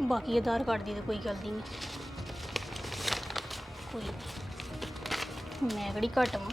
ਬਾਕੀ ਆਧਾਰ ਕਾਰਡ ਦੀ ਤਾਂ ਕੋਈ ਗੱਲ ਨਹੀਂ ਆ। ਕੋਈ ਨੀ। ਮੈਂ ਕਿਹੜੀ ਘੱਟ ਵਾਂ?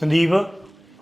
ਸੰਦੀਪ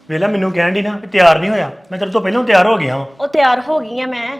ਵੇਲਾ ਮੈਨੂੰ ਕਹਿਣ ਦੀ ਨਾ ਵੀ ਤਿਆਰ ਨਹੀਂ ਹੋਇਆ। ਮੈਂ ਤੇਰੇ ਤੋਂ ਪਹਿਲਾਂ ਤਿਆਰ ਹੋ ਗਿਆ ਵਾਂ। ਉਹ ਤਿਆਰ ਹੋ ਗਈ ਆ ਮੈਂ।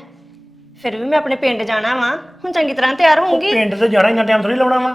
ਫਿਰ ਵੀ ਮੈਂ ਆਪਣੇ ਪਿੰਡ ਜਾਣਾ ਵਾਂ। ਹੁਣ ਚੰਗੀ ਤਰ੍ਹਾਂ ਤਿਆਰ ਹੋਊਂਗੀ। ਪਿੰਡ ਤੇ ਜਾਣਾ ਇੰਨਾ ਟਾਈਮ ਥੋੜੀ ਲਾਉਣਾ ਵਾ।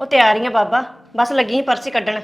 ਉਹ ਤਿਆਰ ਹੀ ਆ ਬਾਬਾ। ਬਸ ਲੱਗੀ ਸੀ ਪਰਚੀ ਕੱਢਣ।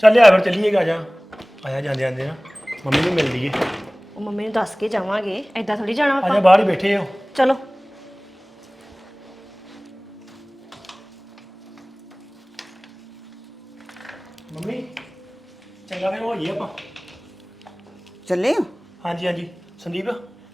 ਚੱਲ ਆ ਫਿਰ ਚੱਲੀਏਗਾ ਜਾ। ਆਇਆ ਜਾਂਦੇ ਜਾਂਦੇ ਨਾ। ਮੰਮੀ ਨੂੰ ਮਿਲ ਲਈਏ ਉਹ ਮੰਮੀ ਨੂੰ ਦੱਸ ਕੇ ਜਾਵਾਂਗੇ। ਐਦਾਂ ਥੋੜੀ ਜਾਣਾ ਆਪਾਂ। ਬਾਹਰ ਹੀ ਬੈਠੇ ਹੋ। ਚਲੋ। ਮੰਮੀ ਚੰਗਾ ਫਿਰ ਹੋਈਏ ਆਪਾਂ। ਚੱਲੇ ਹੋ ਹਾਂਜੀ ਹਾਂਜੀ। ਸੰਦੀਪ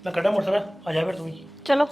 ਮੈਂ ਕੱਢਾਂ ਮੋਟਰਸਾਈਕਲ ਆ ਜਾ ਫਿਰ ਤੂੰ ਵੀ। ਚਲੋ।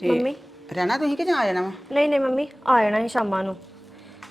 ਤੇ ਮੰਮੀ। ਰਹਿਣਾ ਤੁਸੀਂ ਕਿ ਜਾਂ ਆ ਜਾਣਾ ਵਾ? ਨਹੀਂ ਨਹੀਂ ਮੰਮੀ ਆ ਜਾਣਾ ਸੀ ਸ਼ਾਮਾਂ ਨੂੰ।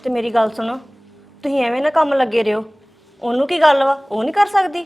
ਤੇ ਮੇਰੀ ਗੱਲ ਸੁਣੋ ਤੁਸੀਂ ਐਵੇਂ ਨਾ ਕੰਮ ਲੱਗੇ ਰਿਓ ਉਹਨੂੰ ਕੀ ਗੱਲ ਵਾ? ਉਹ ਨਹੀਂ ਕਰ ਸਕਦੀ।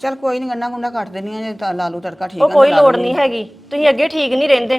ਚੱਲ ਕੋਈ ਨਹੀਂ ਗੰਨਾ ਗੁੰਡਾ ਕੱਟ ਦੇਣੀ ਆ ਜੇ ਤਾਂ ਲਾ ਲੂ ਤੜਕਾ ਠੀਕ ਉਹ ਆ ਕੋਈ ਲੋੜ ਨਹੀਂ ਹੈਗੀ। ਤੁਸੀਂ ਅੱਗੇ ਠੀਕ ਨਹੀਂ ਰਹਿੰਦੇ।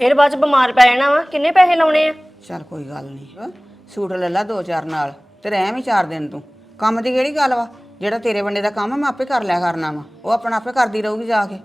ਫਿਰ ਬਾਅਦ ਚ ਬਿਮਾਰ ਪੈ ਜਾਣਾ ਵਾ। ਕਿੰਨੇ ਪੈਸੇ ਲਾਉਣੇ ਆ? ਚੱਲ ਕੋਈ ਗੱਲ ਨਹੀਂ ਸੂਟ ਲੈ ਲਾ ਦੋ ਚਾਰ ਨਾਲ ਤੇ ਰਹਿ ਵੀ ਚਾਰ ਦਿਨ ਤੂੰ। ਕੰਮ ਦੀ ਕਿਹੜੀ ਗੱਲ ਵਾ? ਜਿਹੜਾ ਤੇਰੇ ਬੰਦੇ ਦਾ ਕੰਮ ਆ, ਮੈਂ ਆਪੇ ਕਰ ਲਿਆ ਕਰਨਾ ਵਾ। ਉਹ ਆਪਣਾ ਆਪੇ ਕਰਦੀ ਰਹੂਗੀ ਜਾ ਕੇ।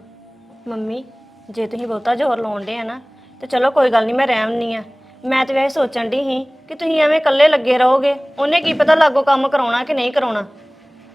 ਮੰਮੀ ਜੇ ਤੁਸੀਂ ਬਹੁਤਾ ਜ਼ੋਰ ਲਾਉਂਦੇ ਆ ਨਾ ਤੇ ਚਲੋ ਕੋਈ ਗੱਲ ਨਹੀਂ ਮੈਂ ਰਹਿਮਨੀ ਆ। ਮੈਂ ਤੇ ਵੈਸੇ ਸੋਚਣ ਦੀ ਸੀ ਕਿ ਤੁਸੀਂ ਐਵੇਂ ਇਕੱਲੇ ਲੱਗੇ ਰਹੋਗੇ। ਉਹਨੇ ਕੀ ਪਤਾ ਲਾਗੋ ਕੰਮ ਕਰਾਉਣਾ ਕਿ ਨਹੀਂ ਕਰਾਉਣਾ।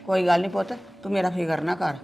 ਕੋਈ ਗੱਲ ਨਹੀਂ ਪੁੱਤ ਤੂੰ ਮੇਰਾ ਫਿਕਰ ਨਾ ਕਰ।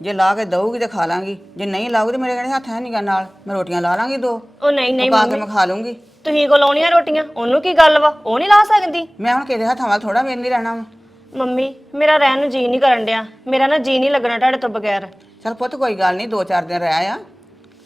ਜੇ ਲਾ ਕੇ ਦਊਗੀ ਤੇ ਖਾ ਲਾਂਗੀ। ਜੇ ਨਹੀਂ ਲਾਊਗੀ ਤੇ ਮੇਰੇ ਕਹਿੰਦੇ ਹੱਥ ਹੈ ਨਹੀਂਗਾ ਨਾਲ ਮੈਂ ਰੋਟੀਆਂ ਲਾ ਲਾਂਗੀ ਦੋ। ਉਹ ਨਹੀਂ ਨਹੀਂ ਕੇ ਮੈਂ ਖਾ ਲੂੰਗੀ। ਤੁਸੀਂ ਕੋ ਲਾਉਣੀਆਂ ਰੋਟੀਆਂ ਉਹਨੂੰ ਕੀ ਗੱਲ ਵਾ? ਉਹ ਨਹੀਂ ਲਾ ਸਕਦੀ? ਮੈਂ ਹੁਣ ਕਿਹਦੇ ਹੱਥਾਂ ਵੱਲ ਥੋੜਾ ਵੇਂਦੀ ਰਹਿਣਾ ਵਾ। ਮੰਮੀ ਮੇਰਾ ਰਹਿਣ ਨੂੰ ਜੀ ਨਹੀਂ ਕਰਨ ਡਿਆ। ਮੇਰਾ ਨਾ ਜੀ ਨਹੀਂ ਲੱਗਣਾ ਤੁਹਾਡੇ ਤੋਂ ਬਗੈਰ। ਚਲ ਪੁੱਤ ਕੋਈ ਗੱਲ ਨਹੀਂ ਦੋ ਚਾਰ ਦਿਨ ਰਹਿ ਆ।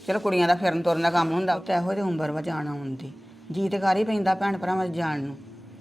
ਚਲੋ ਕੁੜੀਆਂ ਦਾ ਫਿਰਨ ਤੁਰਨ ਦਾ ਕੰਮ ਹੁੰਦਾ ਤੇ ਇਹੋ ਜਿਹੀ ਉਮਰ ਵਾ ਜਾਣਾ ਹੁੰਦੀ ਜੀ ਤੇ ਕਰ ਹੀ ਪੈਂਦਾ ਭੈਣ ਭਰਾਵਾਂ 'ਚ ਜਾਣ ਨੂੰ।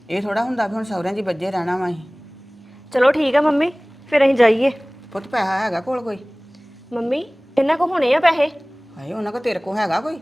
ਇਹ ਥੋੜਾ ਹੁੰਦਾ ਵੀ ਹੁਣ ਸਹੁਰਿਆਂ 'ਚ ਹੀ ਬੱਜੇ ਰਹਿਣਾ ਵਾ ਅਸੀਂ। ਚਲੋ ਠੀਕ ਆ ਮੰਮੀ ਫਿਰ ਅਸੀਂ ਜਾਈਏ। ਪੁੱਤ ਪੈਸਾ ਹੈਗਾ ਕੋਲ ਕੋਈ? ਮੰਮੀ ਇਹਨਾਂ ਕੋ ਹੋਣੇ ਆ ਪੈਸੇ? ਹਾਏ ਉਹਨਾਂ ਕੋ ਤੇਰੇ ਕੋ ਹੈਗਾ ਕੋਈ?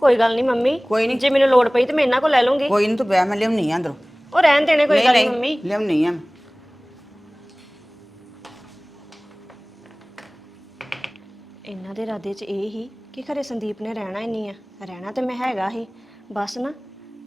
ਕੋਈ ਗੱਲ ਨਹੀਂ ਮੰਮੀ ਕੋਈ ਨੀ। ਜੇ ਮੈਨੂੰ ਲੋੜ ਪਈ ਤੇ ਮੈਂ ਇਹਨਾਂ ਕੋ ਲੈ ਲੂੰਗੀ ਕੋਈ ਨਹੀਂ ਤੂੰ ਬੈ ਮੈਂ ਲਿਆਉਣੀ ਆ ਅੰਦਰੋਂ। ਉਹ ਰਹਿਣ ਦੇਣੇ ਕੋਈ ਗੱਲ ਨਹੀਂ ਮੰਮੀ। ਲਿਆਉਣੀ ਆ ਮੈਂ। ਇਹਨਾਂ ਦੇ ਇਰਾਦੇ 'ਚ ਇਹ ਹੀ ਕਿ ਖਰੇ ਸੰਦੀਪ ਨੇ ਰਹਿਣਾ ਹੀ ਨਹੀਂ ਆ। ਰਹਿਣਾ ਤੇ ਮੈਂ ਹੈਗਾ ਹੀ। ਬਸ ਨਾ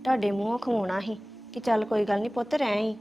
ਤੁਹਾਡੇ ਮੂੰਹੋਂ ਖਵਾਉਣਾ ਹੀ ਕਿ ਚੱਲ ਕੋਈ ਗੱਲ ਨਹੀਂ ਪੁੱਤ ਰਹਿ ਹੀ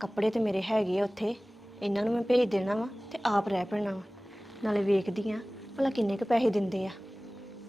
ਕੱਪੜੇ ਤੇ ਮੇਰੇ ਹੈਗੇ ਆ ਉੱਥੇ। ਇਹਨਾਂ ਨੂੰ ਮੈਂ ਭੇਜ ਦੇਣਾ ਵਾ ਤੇ ਆਪ ਰਹਿ ਪੈਣਾ ਵਾ। ਨਾਲੇ ਵੇਖਦੀ ਆ ਭਲਾ ਕਿੰਨੇ ਕੁ ਪੈਸੇ ਦਿੰਦੇ ਆ।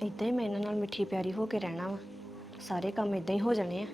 ਇਦਾਂ ਹੀ ਮੈਂ ਇਹਨਾਂ ਨਾਲ ਮਿੱਠੀ ਪਿਆਰੀ ਹੋ ਕੇ ਰਹਿਣਾ ਵਾ। ਸਾਰੇ ਕੰਮ ਇਦਾਂ ਹੀ ਹੋ ਜਾਣੇ ਆ।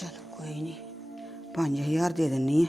ਚਲ ਕੋਈ ਨਹੀਂ 5000 ਦੇ ਦਿੰਨੀ ਆ।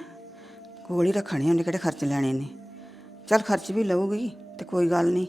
ਕੋਲ ਹੀ ਰੱਖਣੇ ਉਹਨੇ ਕਿਹੜੇ ਖਰਚ ਲੈਣੇ ਨੇ। ਚਲ ਖਰਚ ਵੀ ਲਊਗੀ, ਤੇ ਕੋਈ ਗੱਲ ਨਹੀਂ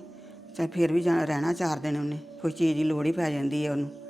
ਚਾਹੇ ਫਿਰ ਵੀ ਜਾਣਾ, ਰਹਿਣਾ ਚਾਰ ਦਿਨ ਉਹਨੇ, ਕੋਈ ਚੀਜ਼ ਦੀ ਲੋੜ ਹੀ ਪੈ ਜਾਂਦੀ ਹੈ ਉਹਨੂੰ।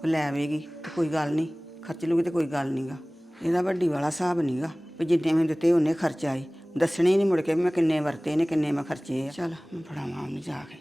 ਕੋਈ ਲੈ ਆਵੇਗੀ ਤੇ ਕੋਈ ਗੱਲ ਨਹੀਂ ਖਰਚ ਲੂਗੀ ਤੇ ਕੋਈ ਗੱਲ ਨਹੀਂਗਾ। ਇਹਦਾ ਵੱਡੀ ਵਾਲਾ ਹਿਸਾਬ ਨਹੀਂਗਾ ਵੀ ਜਿੰਨੇ ਮੈਂ ਦਿੱਤੇ ਉਹਨੇ ਖਰਚਾ ਹੀ ਦੱਸਣੇ ਹੀ ਨਹੀਂ ਮੁੜ ਕੇ ਵੀ ਮੈਂ ਕਿੰਨੇ ਵਰਤੇ ਨੇ ਕਿੰਨੇ ਮੈਂ ਖਰਚੇ ਆ। ਚਲ ਮੈਂ ਫੜਾਵਾਂ ਉਹਨੂੰ ਜਾ ਕੇ।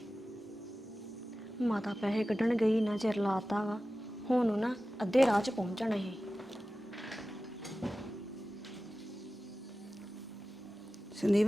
ਮਾਤਾ ਪੈਸੇ ਕੱਢਣ ਗਈ ਨਾ ਚਿਰ ਲਾਤਾ ਵਾ। ਹੁਣ ਉਹ ਨਾ ਅੱਧੇ ਰਾਹ 'ਚ ਪਹੁੰਚਣਾ ਹੈ। ਸੰਦੀਪ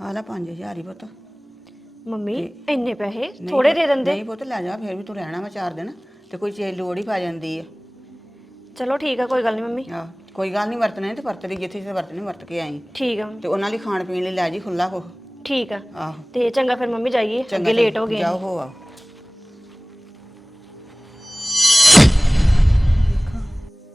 ਹਾਲਾ 5000 ਹੀ ਪੁੱਤ। ਮੰਮੀ ਇੰਨੇ ਪੈਸੇ ਥੋੜੇ ਦੇ ਦਿੰਦੇ। ਨਹੀਂ ਪੁੱਤ ਲੈ ਜਾ ਫਿਰ ਵੀ ਤੂੰ ਰਹਿਣਾ ਵਾ ਚਾਰ ਦਿਨ। ਤੇ ਕੋਈ ਚੀਜ਼ ਲੋੜ ਹੀ ਪੈ ਜਾਂਦੀ ਆ। ਚਲੋ ਠੀਕ ਆ ਕੋਈ ਗੱਲ ਨਹੀਂ ਮੰਮੀ। ਆਹ ਕੋਈ ਗੱਲ ਨਹੀਂ ਵਰਤਣੇ ਤੇ ਵਰਤ ਲਈ ਜਿੱਥੇ ਜਿੱਥੇ ਵਰਤਣੇ ਵਰਤ ਕੇ ਆਈ। ਠੀਕ ਆ। ਤੇ ਉਹਨਾਂ ਲਈ ਖਾਣ ਪੀਣ ਲਈ ਲੈ ਜੀ ਖੁੱਲਾ ਕੁਛ। ਠੀਕ ਆ। ਆਹੋ। ਤੇ ਚੰਗਾ ਫਿਰ ਮੰਮੀ ਜਾਈਏ ਅੱਗੇ ਲੇਟ ਹੋ ਗਏ ਜਾਓ ਹੋ ਆਓ। ਦੇਖਾਂ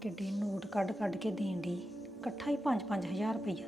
ਕਿੱਡੇ ਨੋਟ ਕੱਢ ਕੱਢ ਕੇ ਦੇਣ ਦੀ ਇਕੱਠਾ ਹੀ 5-5000 ਰੁਪਈਆ।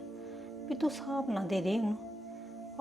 ਵੀ ਤੂੰ ਹਿਸਾਬ ਨਾ ਦੇ ਦੇ ਉਹਨੂੰ।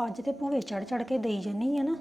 ਅੱਜ ਤੇ ਭੂਵੇ ਚੜ ਚੜ ਕੇ ਦੇਈ ਜਾਨੀ ਆ ਨਾ।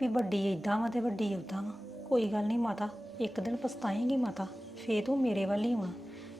ਵੀ ਵੱਡੀ ਇਦਾਂ ਵਾ ਤੇ ਵੱਡੀ ਉਦਾਂ ਵਾ। ਕੋਈ ਗੱਲ ਨਹੀਂ ਮਾਤਾ, ਇੱਕ ਦਿਨ ਪਛਤਾਏਂਗੀ ਮਾਤਾ, ਫੇਰ ਤੂੰ ਮੇਰੇ ਵੱਲ ਹੀ ਆਉਣਾ।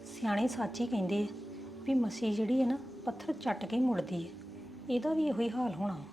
ਸਿਆਣੇ ਸੱਚ ਹੀ ਕਹਿੰਦੇ ਆ ਵੀ ਮਸੀ ਜਿਹੜੀ ਹੈ ਨਾ, ਪੱਥਰ ਚੱਟ ਕੇ ਮੁੜਦੀ ਹੈ ਇਹਦਾ ਵੀ ਇਹੋ ਹੀ ਹਾਲ ਹੋਣਾ। ਵਾ।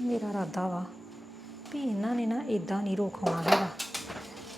ਮੇਰਾ ਇਰਾਦਾ ਵਾ ਵੀ ਇਹਨਾਂ ਨੇ ਨਾ ਇਦਾਂ ਨਹੀਂ ਰੋਕਣਾ ਹੈਗਾ।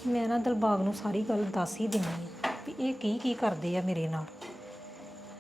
ਮੈਂ ਨਾ ਦਿਲਬਾਗ ਨੂੰ ਸਾਰੀ ਗੱਲ ਦੱਸ ਹੀ ਦੇਣੀ ਆ ਵੀ ਇਹ ਕੀ ਕੀ ਕਰਦੇ ਆ ਮੇਰੇ ਨਾਲ।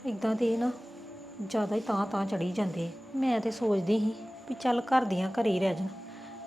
ਇਦਾਂ ਤੇ ਇਹ ਨਾ ਜ਼ਿਆਦਾ ਹੀ ਤਾਂ ਤਾਂ ਚੜੀ ਜਾਂਦੇ। ਮੈਂ ਤੇ ਸੋਚਦੀ ਸੀ ਵੀ ਚੱਲ ਘਰ ਦੀਆਂ ਘਰੇ ਹੀ ਰਹਿ ਜਾਣ।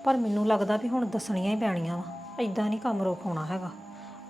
ਪਰ ਮੈਨੂੰ ਲੱਗਦਾ ਵੀ ਹੁਣ ਦੱਸਣੀਆਂ ਹੀ ਪੈਣੀਆਂ ਵਾ। ਇਦਾਂ ਨਹੀਂ ਕੰਮ ਰੋਕਣਾ ਹੈਗਾ।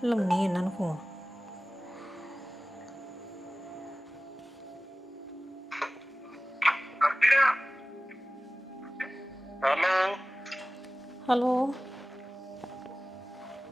ਲੰਮੀ ਇਹਨਾਂ ਨੂੰ ਫੋਨ। ਹੈਲੋ। ਹੈਲੋ।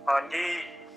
ਹਾਂਜੀ।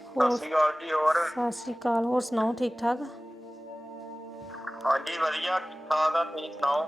ਸਤਿ ਸ਼੍ਰੀ ਅਕਾਲ ਜੀ ਹੋਰ? ਸਤਿ ਸ਼੍ਰੀ ਅਕਾਲ। ਹੋਰ ਸੁਣਾਓ ਠੀਕ ਠਾਕ ਹਾਂਜੀ ਵਧੀਆ। ਠੀਕ ਠਾਕ ਆ ਤੁਸੀਂ ਸੁਣਾਓ?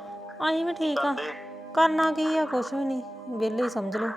ਅਸੀਂ ਵੀ ਠੀਕ ਆ। ਕਰਦੇ? ਕਰਨਾ ਕੀ ਆ ਕੁਛ ਵੀ ਨਹੀਂ। ਵਿਹਲੇ ਹੀ ਸਮਝ ਲਓ।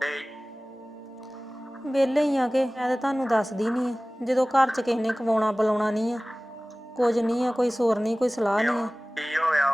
ਤੇ ਵਿਹਲੇ ਹੀ ਆ ਕੇ ਮੈਂ ਤਾਂ ਤੁਹਾਨੂੰ ਦੱਸਦੀ ਨਹੀਂ ਆ। ਜਦੋਂ ਘਰ 'ਚ ਕਿਸੇ ਨੇ ਕਵਾਉਣਾ ਬੁਲਾਉਣਾ ਨਹੀਂ ਆ ਕੁਝ ਨਹੀਂ ਆ ਕੋਈ ਸੋਰ ਨਹੀਂ ਕੋਈ ਸਲਾਹ ਨਹੀਂ ਆ। ਕੀ ਹੋਇਆ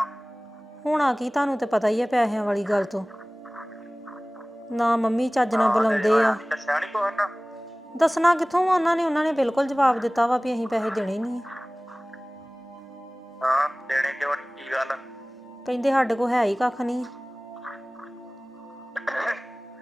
ਹੋਣਾ ਕੀ ਤੁਹਾਨੂੰ ਤੇ ਪਤਾ ਹੀ ਆ ਪੈਸਿਆਂ ਵਾਲੀ ਗੱਲ ਤੋਂ। ਨਾ ਮੰਮੀ ਚੱਜ ਨਾਲ ਬੁਲਾਉਂਦੇ ਆ। ਦੱਸਿਆ ਨਹੀਂ ਕੋਈ ਨਾ? ਦੱਸਣਾ ਕਿੱਥੋਂ ਆ? ਉਹਨਾਂ ਨੇ ਉਹਨਾਂ ਨੇ ਬਿਲਕੁਲ ਜਵਾਬ ਦਿੱਤਾ ਵਾ ਵੀ ਅਸੀਂ ਪੈਸੇ ਦੇਣੇ ਨਹੀਂ ਆ। ਹਾਂ ਦੇਣੇ ਕਿਉਂ ਨੀ? ਕੀ ਗੱਲ? ਕਹਿੰਦੇ ਸਾਡੇ ਕੋਲ ਹੈ ਹੀ ਕੱਖ ਨਹੀਂ।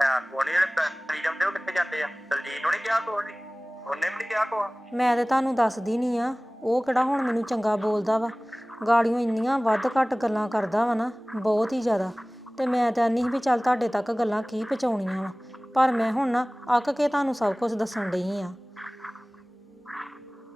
ਹੈ ਕੋਣੀ ਜਿਹੜੇ ਪੈਸੇ ਜਾਂਦੇ ਉਹ ਕਿੱਥੇ ਜਾਂਦੇ ਆ? ਦਲਜੀਤ ਨੂੰ ਨਹੀਂ ਕਿਹਾ ਕੋਈ? ਉਹਨੇ ਵੀ ਨਹੀਂ ਕਿਹਾ ਕੋਈ? ਮੈਂ ਤੇ ਤੁਹਾਨੂੰ ਦੱਸਦੀ ਨਹੀਂ ਆ ਉਹ ਕਿਹੜਾ ਹੁਣ ਮੈਨੂੰ ਚੰਗਾ ਬੋਲਦਾ ਵਾ। ਗਾੜੀਆਂ ਇੰਨੀਆਂ ਵੱਧ ਘੱਟ ਗੱਲਾਂ ਕਰਦਾ ਵਾ ਨਾ ਬਹੁਤ ਹੀ ਜ਼ਿਆਦਾ। ਤੇ ਮੈਂ ਤਾਂ ਨਹੀਂ ਵੀ ਚੱਲ ਤੁਹਾਡੇ ਤੱਕ ਗੱਲਾਂ ਕੀ ਪਹੁੰਚਾਉਣੀਆਂ ਵਾ। ਪਰ ਮੈਂ ਹੁਣ ਨਾ ਅੱਕ ਕੇ ਤੁਹਾਨੂੰ ਸਭ ਕੁਝ ਦੱਸਣ ਡਈ ਆ।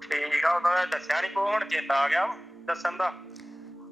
ਠੀਕ ਆ ਉਹਨਾਂ ਨੇ ਦੱਸਿਆ ਨਹੀਂ ਕੋਈ ਹੁਣ ਚੇਤਾ ਆ ਗਿਆ ਦੱਸਣ ਦਾ।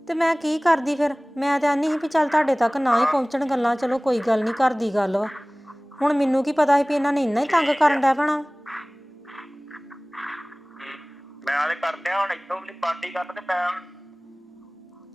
ਤੇ ਮੈਂ ਕੀ ਕਰਦੀ ਫਿਰ? ਮੈਂ ਤਾਂ ਨਹੀਂ ਵੀ ਚੱਲ ਤੁਹਾਡੇ ਤੱਕ ਨਾ ਹੀ ਪਹੁੰਚਣ ਗੱਲਾਂ ਚਲੋ ਕੋਈ ਗੱਲ ਨਹੀਂ ਘਰ ਦੀ ਗੱਲ ਵਾ। ਹੁਣ ਮੈਨੂੰ ਕੀ ਪਤਾ ਸੀ ਵੀ ਇਹਨਾਂ ਨੇ ਇੰਨਾ ਹੀ ਤੰਗ ਕਰਨ ਡੈ ਪੈਣਾ। ਮੈਂ ਆਲੇ ਕਰਦੇ ਆ ਹੁਣ ਇੱਥੋਂ ਵੀ ਪਾਰਟੀ ਕਰਨ ਤੇ ਮੈਂ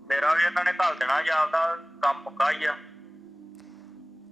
ਮੇਰਾ ਵੀ ਇਹਨਾਂ ਨੇ ਘੱਲ ਦੇਣਾ ਜਾਂ ਦਾ ਕੰਮ ਮੁੱਕਾ ਹੀ ਆ।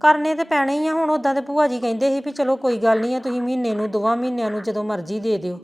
ਕਰਨੇ ਤੇ ਪੈਣੇ ਹੀ ਆ ਹੁਣ ਉਦਾਂ ਤੇ ਭੂਆ ਜੀ ਕਹਿੰਦੇ ਸੀ ਵੀ ਚਲੋ ਕੋਈ ਗੱਲ ਨਹੀਂ ਆ ਤੁਸੀਂ ਮਹੀਨੇ ਨੂੰ ਦੋਵਾਂ ਮਹੀਨਿਆਂ ਨੂੰ ਜਦੋਂ ਮਰਜ਼ੀ ਦੇ ਦਿਓ।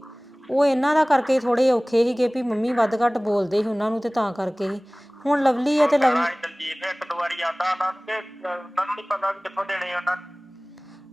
ਉਹ ਇਹਨਾਂ ਦਾ ਕਰਕੇ ਥੋੜੇ ਔਖੇ ਸੀਗੇ ਵੀ ਮੰਮੀ ਵੱਧ ਘੱਟ ਬੋਲਦੇ ਸੀ ਉਹਨਾਂ ਨੂੰ ਤੇ ਤਾਂ ਕਰਕੇ ਹੀ ਹੁਣ ਲਵਲੀ ਆ ਤੇ ਲਵਲੀ ਹਾਂ ਦਲਜੀਤ ਨੇ ਇੱਕ ਦੋ ਵਾਰੀ ਆਂਦਾ ਉਹਨਾਂ ਨੂੰ ਕਿ ਅਹ, ਉਹਨਾਂ ਨੂੰ ਨਹੀਂ ਪਤਾ ਵੀ ਕਿੱਥੋਂ ਦੇਣੇ ਉਹਨਾਂ ਨੂੰ।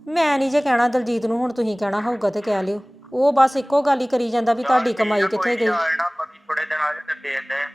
ਮੈਂ ਨਹੀਂ ਜੇ ਕਹਿਣਾ ਦਲਜੀਤ ਨੂੰ ਹੁਣ ਤੁਸੀਂ ਕਹਿਣਾ ਹੋਊਗਾ ਤੇ ਕਹਿ ਲਿਓ। ਉਹ ਬਸ ਇੱਕੋ ਗੱਲ ਹੀ ਕਰੀ ਜਾਂਦਾ ਵੀ ਤੁਹਾਡੀ ਕਮਾਈ ਕਿੱਥੇ ਗਈ। ਆਣਾ ਬਾਕੀ ਥੋੜੇ ਦਿਨਾਂ ਚ ਤੇ ਦੇ ਦੇ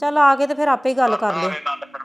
ਚੱਲ ਆ ਕੇ ਤੇ ਫਿਰ ਆਪੇ ਹੀ ਗੱਲ ਕਰ ਲਿਓ। ਗੱਲ ਫਿਰ।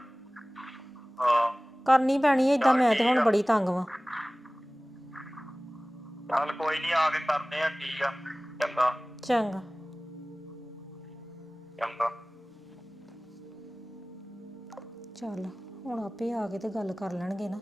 ਹਾਂ। ਕਰਨੀ ਪੈਣੀ ਹੈ ਇਦਾਂ ਮੈਂ ਤੇ ਹੁਣ ਬੜੀ ਤੰਗ ਵਾਂ। ਚੱਲ ਕੋਈ ਨਹੀਂ ਆ ਕੇ ਕਰਦੇ ਆ ਠੀਕ ਆ। ਚੰਗਾ। ਚੰਗਾ। ਚੰਗਾ। ਚੱਲ ਹੁਣ ਆਪੇ ਆ ਕੇ ਤੇ ਗੱਲ ਕਰ ਲੈਣਗੇ ਨਾ।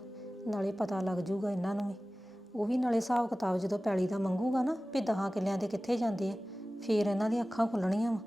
ਨਾਲੇ ਪਤਾ ਲੱਗ ਜੂਗਾ ਇਹਨਾਂ ਨੂੰ ਵੀ। ਉਹ ਵੀ ਨਾਲੇ ਹਿਸਾਬ ਕਿਤਾਬ ਜਦੋਂ ਪੈਲੀ ਦਾ ਮੰਗੂਗਾ ਨਾ ਵੀ ਦਹਾਂ ਕਿੱਲਿਆਂ ਦੇ ਕਿੱਥੇ ਜਾਂਦੇ ਆ। ਫੇਰ ਇਹਨਾਂ ਦੀਆਂ ਅੱਖਾਂ ਖੁੱਲਣੀਆਂ ਵਾ।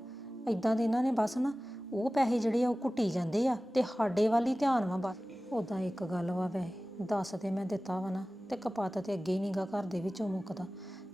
ਇਦਾਂ ਦੇ ਇਹਨਾਂ ਨੇ ਬਸ ਨਾ ਉਹ ਪੈਸੇ ਜਿਹੜੇ ਆ ਉਹ ਕੁੱਟੀ ਜਾਂਦੇ ਆ। ਤੇ ਸਾਡੇ ਵੱਲ ਹੀ ਧਿਆਨ ਵਾ ਬਸ। ਉਦਾਂ ਇੱਕ ਗੱਲ ਵਾ ਵੈਸੇ ਦੱਸ ਤੇ ਮੈਂ ਦਿੱਤਾ ਵਾ ਨਾ। ਤੇ ਕਪਾਤ ਤੇ ਅੱਗੇ ਹੀ ਨਹੀਂਗਾ ਘਰ ਦੇ ਵਿੱਚੋਂ ਮੁੱਕਦਾ।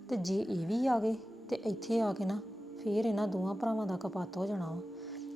ਤੇ ਜੇ ਇਹ ਵੀ ਆ ਗਏ ਤੇ ਇੱਥੇ ਆ ਕੇ ਨਾ ਫੇਰ ਇਹਨਾਂ ਦੋਵਾਂ ਭਰਾਵਾਂ ਦਾ ਕਪਾਤ ਹੋ ਜਾਣਾ ਵਾ।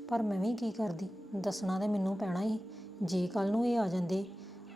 ਪਰ ਮੈਂ ਵੀ ਕੀ ਕਰਦੀ? ਦੱਸਣਾ ਤੇ ਮੈਨੂੰ ਪੈਣਾ ਹੀ। ਜੇ ਕੱਲ ਨੂੰ ਇਹ ਆ ਜਾਂਦੇ,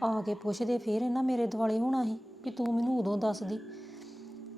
ਆ ਕੇ ਪੁੱਛਦੇ ਫੇਰ ਇਹਨਾਂ ਮੇਰੇ ਦਿਵਾਲੇ ਹੋਣਾ ਸੀ ਵੀ ਤੂੰ ਮੈਨੂੰ ਉਦੋਂ ਦੱਸਦੀ।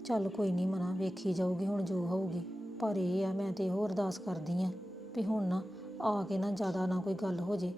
ਚੱਲ ਕੋਈ ਨਹੀਂ ਮਨਾ, ਵੇਖੀ ਜਾਊਗੀ, ਹੁਣ ਜੋ ਹੋਊਗੀ। ਪਰ ਇਹ ਆ ਮੈਂ ਤੇ ਹੋਰ ਅਰਦਾਸ ਕਰਦੀ ਆ ਵੀ ਹੁਣ ਨਾ ਆ ਕੇ ਨਾ ਜ਼ਿਆਦਾ ਨਾ ਕੋਈ ਗੱਲ ਹੋ ਜੇ।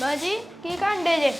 ਬਾਜੀ ਕੀ ਕਾਂਡੇ ਜੇ?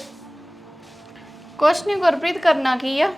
ਕੁਛ ਨਹੀਂ ਗੁਰਪ੍ਰੀਤ ਕਰਨਾ ਕੀ ਆ?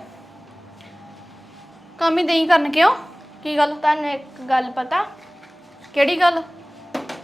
ਕੰਮ ਹੀ ਦੇਈ ਕਰਨ ਕਿਉਂ? ਕੀ ਗੱਲ? ਤੁਹਾਨੂੰ ਇੱਕ ਗੱਲ ਪਤਾ? ਕਿਹੜੀ ਗੱਲ?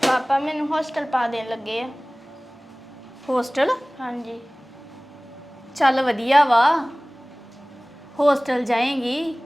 ਪਾਪਾ ਮੈਨੂੰ ਹੋਸਟਲ ਪਾ ਦੇਣ ਲੱਗੇ ਆ। ਹੋਸਟਲ? ਹਾਂਜੀ। ਚੱਲ ਵਧੀਆ ਵਾ। ਹੋਸਟਲ ਜਾਏਂਗੀ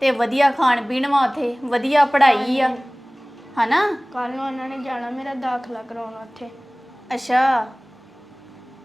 ਤੇ ਵਧੀਆ ਖਾਣ ਪੀਣ ਵਾ ਉੱਥੇ ਵਧੀਆ ਪੜ੍ਹਾਈ ਆ। ਹਨਾ? ਕੱਲ ਨੂੰ ਉਹਨਾਂ ਨੇ ਜਾਣਾ ਮੇਰਾ ਦਾਖਲਾ ਕਰਾਉਣ ਉੱਥੇ। ਅੱਛਾ।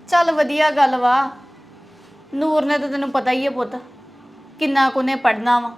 ਚੱਲ ਵਧੀਆ ਗੱਲ ਵਾ। ਨੂਰ ਨੇ ਤਾਂ ਤੈਨੂੰ ਪਤਾ ਹੀ ਹੈ ਪੁੱਤ ਕਿੰਨਾ ਕੁਨੇ ਪੜਨਾ ਵਾ।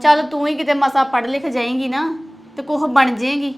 ਚੱਲ ਤੂੰ ਹੀ ਕਿਤੇ ਮਸਾ ਪੜ ਲਿਖ ਜਾਏਂਗੀ ਨਾ ਤੇ ਕੁਝ ਬਣ ਜਾਏਂਗੀ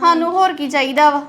ਸਾਨੂੰ ਹੋਰ ਕੀ ਚਾਹੀਦਾ ਵਾ?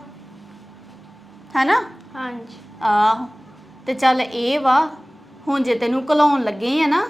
ਹੈਨਾ? ਹਾਂਜੀ। ਆਹੋ ਤੇ ਚੱਲ ਇਹ ਵਾ ਹੁਣ ਜੇ ਤੈਨੂੰ ਘਲਾਉਣ ਲੱਗੇ ਆ ਨਾ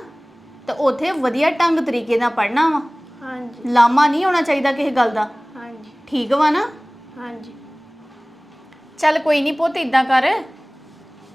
ਤੇ ਉਥੇ ਵਧੀਆ ਢੰਗ ਤਰੀਕੇ ਨਾਲ ਪੜਨਾ ਵਾ। ਹਾਂਜੀ। ਲਾਮਾ ਨਹੀਂ ਹੋਣਾ ਚਾਹੀਦਾ ਕਿਸੇ ਗੱਲ ਦਾ। ਹਾਂਜੀ। ਠੀਕ ਵਾ ਨਾ? ਹਾਂਜੀ। ਚੱਲ ਕੋਈ ਨਹੀਂ ਪੁੱਤ ਇਦਾਂ ਕਰ।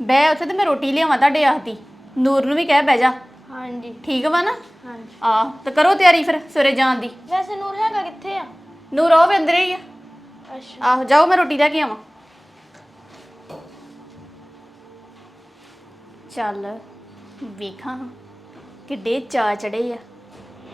ਬਹਿ ਉੱਥੇ ਤੇ ਮੈਂ ਰੋਟੀ ਲਿਆਵਾਂ ਤੁਹਾਡੇ ਆਹਤੀ ਨੂਰ ਨੂੰ ਵੀ ਕਹਿ ਬਹਿ ਜਾ। ਹਾਂਜੀ। ਠੀਕ ਵਾ ਨਾ? ਹਾਂਜੀ। ਆਹ ਤੇ ਕਰੋ ਤਿਆਰੀ ਫਿਰ ਸਵੇਰੇ ਜਾਣ ਦੀ। ਵੈਸੇ ਨੂਰ ਹੈਗਾ ਕਿੱਥੇ ਆ? ਨੂਰ ਆਓ ਵੀ ਅੰਦਰ ਹੀ ਆ। ਅੱਛਾ। ਆਹੋ ਜਾਓ ਮੈਂ ਰੋਟੀ ਲੈ ਕੇ ਆਵਾਂ। ਚੱਲ ਵੇਖਾਂ ਕਿੱਡੇ ਚਾ ਚੜੇ ਆ।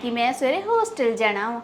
ਕਿ ਮੈਂ ਸਵੇਰੇ ਹੋਸਟਲ ਜਾਣਾ ਵਾ।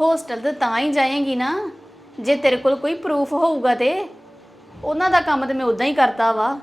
ਹੋਸਟਲ ਤੇ ਤਾਂ ਹੀ ਜਾਏਂਗੀ ਨਾ ਜੇ ਤੇਰੇ ਕੋਲ ਕੋਈ ਪ੍ਰੂਫ ਹੋਊਗਾ ਤੇ। ਉਹਨਾਂ ਦਾ ਕੰਮ ਤੇ ਮੈਂ ਉਦਾਂ ਹੀ ਕਰਤਾ ਵਾ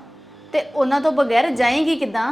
ਤੇ ਉਹਨਾਂ ਤੋਂ ਬਗੈਰ ਜਾਏਗੀ ਕਿਦਾਂ?